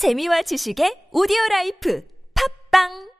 재미와 지식의 오디오 라이프 팟빵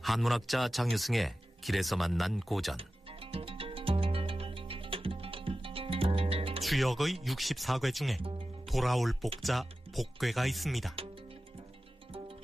한문학자 장유승의 길에서 만난 고전 주역의 64괘 중에 돌아올 복자 복괘가 있습니다.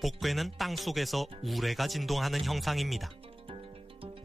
복괘는 땅 속에서 우레가 진동하는 형상입니다.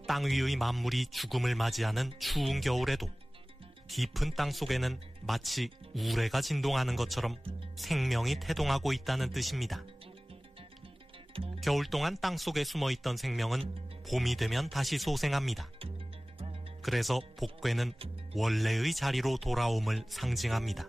땅 위의 만물이 죽음을 맞이하는 추운 겨울에도 깊은 땅 속에는 마치 우레가 진동하는 것처럼 생명이 태동하고 있다는 뜻입니다. 겨울 동안 땅 속에 숨어 있던 생명은 봄이 되면 다시 소생합니다. 그래서 복괴는 원래의 자리로 돌아옴을 상징합니다.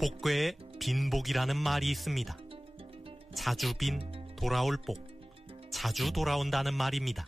복괴에 빈복이라는 말이 있습니다. 자주 빈, 돌아올 복, 자주 돌아온다는 말입니다.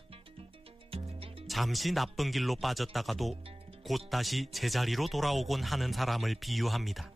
잠시 나쁜 길로 빠졌다가도 곧 다시 제자리로 돌아오곤 하는 사람을 비유합니다.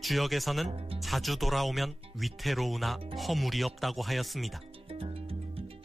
주역에서는 자주 돌아오면 위태로우나 허물이 없다고 하였습니다.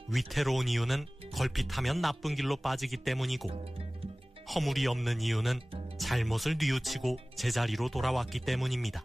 위태로운 이유는 걸핏하면 나쁜 길로 빠지기 때문이고 허물이 없는 이유는 잘못을 뉘우치고 제자리로 돌아왔기 때문입니다.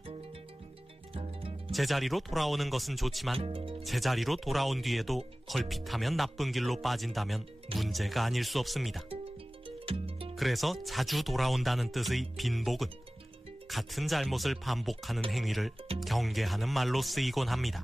제자리로 돌아오는 것은 좋지만 제자리로 돌아온 뒤에도 걸핏하면 나쁜 길로 빠진다면 문제가 아닐 수 없습니다. 그래서 자주 돌아온다는 뜻의 빈복은 같은 잘못을 반복하는 행위를 경계하는 말로 쓰이곤 합니다.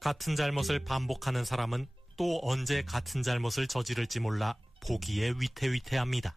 같은 잘못을 반복하는 사람은 또 언제 같은 잘못을 저지를지 몰라 보기에 위태위태합니다.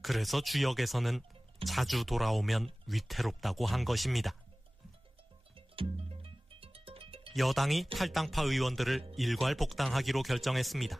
그래서 주역에서는 자주 돌아오면 위태롭다고 한 것입니다. 여당이 탈당파 의원들을 일괄 복당하기로 결정했습니다.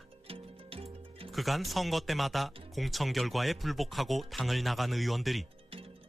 그간 선거 때마다 공천 결과에 불복하고 당을 나간 의원들이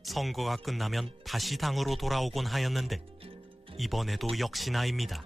선거가 끝나면 다시 당으로 돌아오곤 하였는데 이번에도 역시나입니다.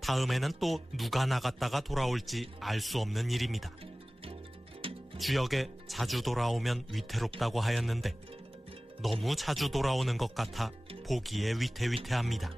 다음에는 또 누가 나갔다가 돌아올지 알 수 없는 일입니다. 주역에 자주 돌아오면 위태롭다고 하였는데 너무 자주 돌아오는 것 같아 보기에 위태위태합니다.